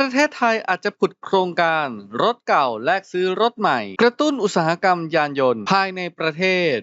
ประเทศไทยอาจจะผุดโครงการ รถเก่าแลกซื้อรถใหม่ กระตุ้นอุตสาหกรรมยานยนต์ภายในประเทศ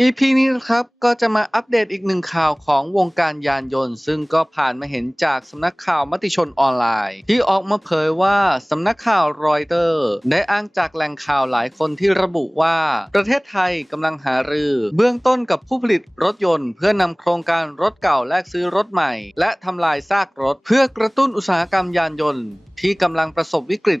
EP นี้นะครับก็จะมาอัปเดตอีกหนึ่งข่าวของวงการยานยนต์ ซึ่งก็ผ่านมาเห็นจากสำนักข่าวมติชนออนไลน์ ที่ออกมาเผยว่าสำนักข่าวรอยเตอร์ ได้อ้างจากแหล่งข่าวหลายคนที่ระบุว่า ประเทศไทยกำลังหารือ เบื้องต้นกับผู้ผลิตรถยนต์ เพื่อนำโครงการรถเก่าแลกซื้อรถใหม่ และทำลายซากรถ เพื่อกระตุ้นอุตสาหกรรมยานยนต์ ที่กำลังประสบวิกฤต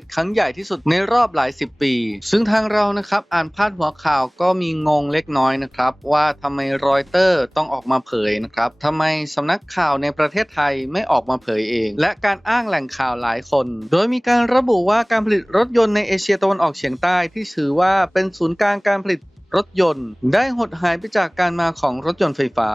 ครั้งใหญ่ที่สุดในรอบหลายสิบปี ซึ่งทางเรานะครับอ่านพาดหัวข่าวก็มีงงเล็กน้อยนะครับ ว่าทำไมรอยเตอร์ต้องออกมาเผยนะครับทำไมสำนักข่าวในประเทศไทยไม่ออกมาเผยเอง และการอ้างแหล่งข่าวหลายคน โดยมีการระบุว่าการผลิตรถยนต์ในเอเชียตะวันออกเฉียงใต้ที่ถือว่าเป็นศูนย์กลางการผลิต รถยนต์ ได้หดหายไปจากการมาของรถยนต์ไฟฟ้า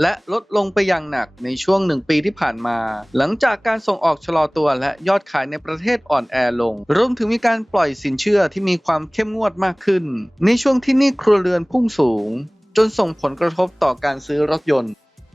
และลดลงไปอย่างหนักในช่วงหนึ่งปีที่ผ่านมา หลังจากการส่งออกชะลอตัวและยอดขายในประเทศอ่อนแอลง รวมถึงมีการปล่อยสินเชื่อที่มีความเข้มงวดมากขึ้น ในช่วงที่หนี้ครัวเรือนพุ่งสูง จนส่งผลกระทบต่อการซื้อรถยนต์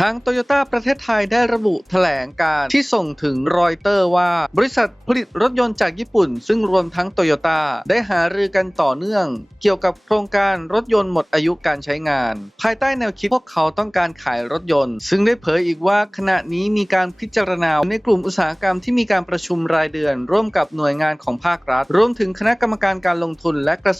ทางโตโยต้าประเทศไทยได้ระบุแถลงการที่ส่งถึงรอยเตอร์ว่า บริษัทผลิตรถยนต์จากญี่ปุ่น ซึ่งรวมทั้งโตโยต้าได้หารือกันต่อเนื่อง เกี่ยวกับโครงการรถยนต์หมดอายุการใช้งาน ภายใต้แนวคิดพวกเขาต้องการขายรถยนต์ ซึ่งได้เผยอีกว่าขณะนี้มีการพิจารณาในกลุ่มอุตสาหกรรมที่มีการประชุมรายเดือน ร่วมกับหน่วยงานของภาครัฐ รวมถึงคณะกรรมการการลงทุน และกระ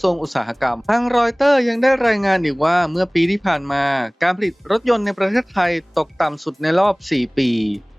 ทรวงอุตสาหกรรม ทางรอยเตอร์ยังได้รายงานอีกว่าเมื่อปีที่ผ่านมา การผลิตรถยนต์ในประเทศไทยตกต่ำสุดในรอบ 4 ปี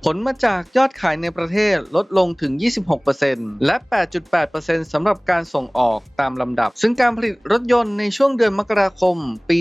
ผลมาจากยอดขายในประเทศลดลงถึง 26%และ 8.8%สำหรับการส่งออกตามลำดับ ซึ่งการผลิตรถยนต์ในช่วงเดือนมกราคมปี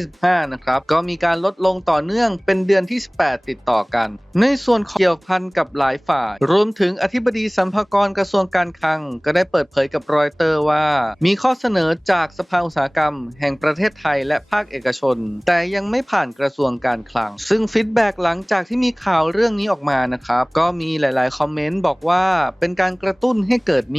2025 นะครับ ก็มีการลดลงต่อเนื่องเป็นเดือนที่ 18 ติดต่อกัน ในส่วนเกี่ยวพันกับหลายฝ่าย รวมถึงอธิบดีสัมภากรกระทรวงการคลัง ก็ได้เปิดเผยกับรอยเตอร์ว่า มีข้อเสนอจากสภาอุตสาหกรรม แห่งประเทศไทยและภาคเอกชน แต่ยังไม่ผ่านกระทรวงการคลัง ซึ่งฟีดแบ็กหลังจากที่มีข่าวเรื่องนี้ออกมานะครับ ก็มีหลาย ๆ คอมเมนต์บอกว่าเป็นการกระตุ้นให้เกิดห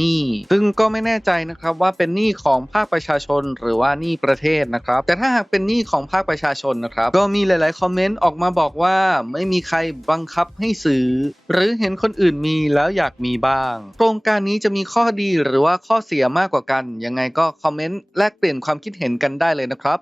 นี้ ซึ่งก็ไม่แน่ใจนะครับว่าเป็นหนี้ของภาคประชาชนหรือว่าหนี้ประเทศนะครับ แต่ถ้าหากเป็นหนี้ของภาคประชาชนนะครับ ก็มีหลาย ๆ คอมเมนต์ออกมาบอกว่าไม่มีใครบังคับให้ซื้อ หรือเห็นคนอื่นมีแล้วอยากมีบ้าง โครงการนี้จะมีข้อดีหรือว่าข้อเสียมากกว่ากัน ยังไงก็คอมเมนต์แลกเปลี่ยนความคิดเห็นกันได้เลยนะครับ